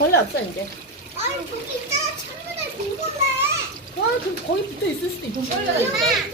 벌레 없어 이제. 아니 저기 있잖아 창문에 공벌레. 아 그럼 거기 붙어 있을 수도 있고 벌레가 엄마, 있어.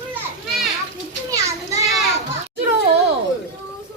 엄마, 붙으면 안 돼요. 들어.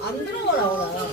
안 들어가 나오나.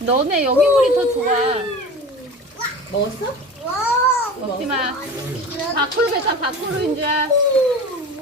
너네 여기 물이 더 좋아. 먹었어? 와. 먹지 마. 밖으로 뱉자, 밖으로 인주야.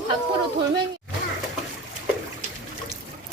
밖으로 돌멩이.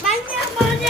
만져 만져.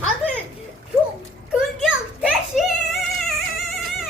아들 교 공격 대신.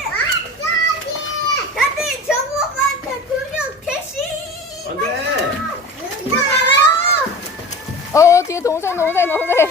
아저씨. 다들 정오한테 공격 대신. 안돼. 동생, 동생, 동생.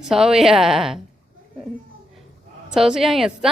서우야. 저 수영 했어?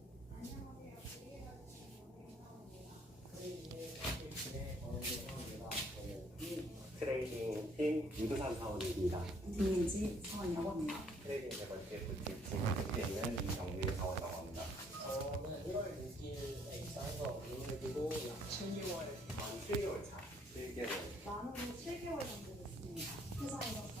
사원입니다. 김민지 사원이라고 합니다. 트레이딩 세 번째 부팀 팀 팀장은 이정민 사원이라고 합니다. 저는 1월 6일에 입사해서 오늘이고 약 7개월 만 7개월 차. 7개월. 만으로 7개월 정도 됐습니다. 회사에서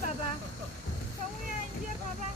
봐봐. 성우야, 인지야 봐봐.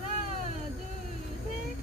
하나, 둘, 셋.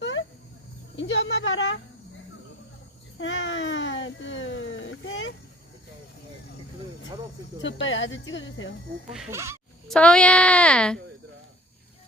뿔? 인지 엄마 봐라. 하나, 둘, 셋. 저 빨리 아들 찍어주세요. 서우야.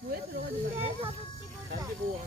뭐에 들어가지 말고.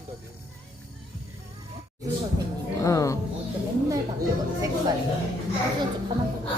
어. 맨날 바뀌거든 색깔이. 사진 좀 까만 거.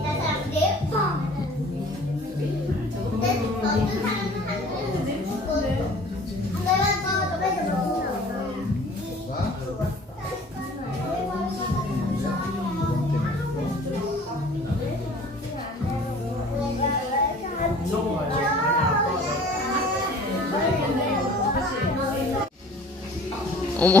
어머.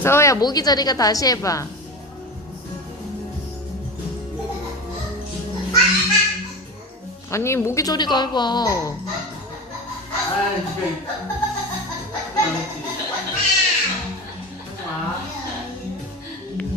서우야 모기 자리가 다시 해봐. 아니 모기 자리가 해봐.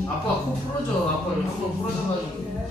아빠 코 풀어줘 아빠 한번 풀어줘가지고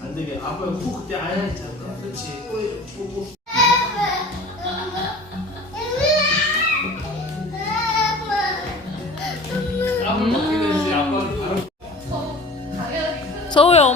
안 되게 아빠 코 그때 아야 했잖아 그렇지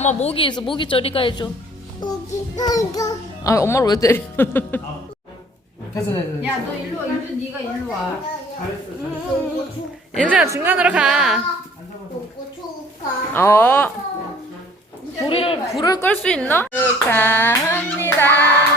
엄마 모기 있어 모기 저리가 해줘. 아 엄마를 왜 때려? 패스 패스 야너 일로 와 인주 네가 일로 와. 잘했어 인주야 중간으로 가. 축하. 어. 불을 불을 끌 수 있나? 축하합니다.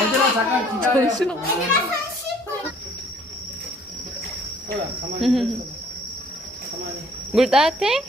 얘들아 잠깐 기다려 정신없. 뭐야 가만히 있어 가만히 물 따뜻해?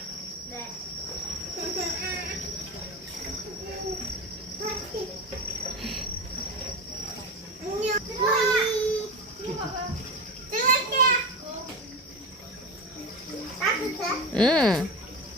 응.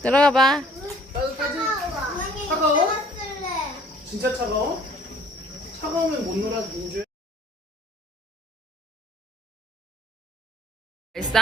들어가 봐. 따뜻하지? 차가워? 진짜 차가워? 차가우면 못 놀아 민주 있어?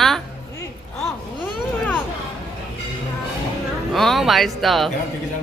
응. 어. 음. 어 맛있어. 내가 되게 잘?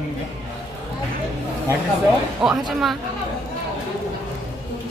맛있어? 어 하지 마.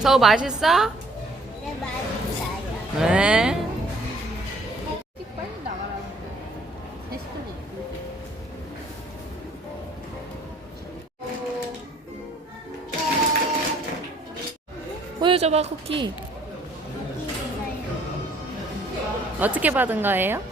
저 맛있어? 내 맛있어요. 네. 보여줘봐 쿠키. 어떻게 받은 거예요?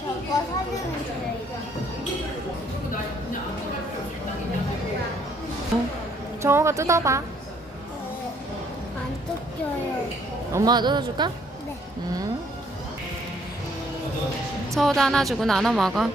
저거 사진은 저희가. 정호가 뜯어봐. 안 뜯겨요. 엄마가 뜯어줄까? 네. 응. 서우도 하나 주고 나눠 먹어.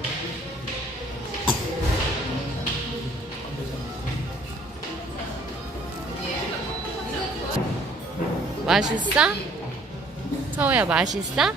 맛있어? 서우야 맛있어?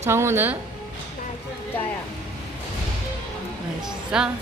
정우는? 맛있어요. 맛있어?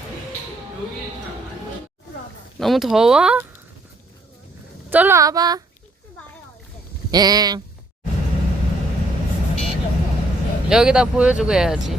너무 더워? 절로 와봐. 예. 여기다 보여주고 해야지.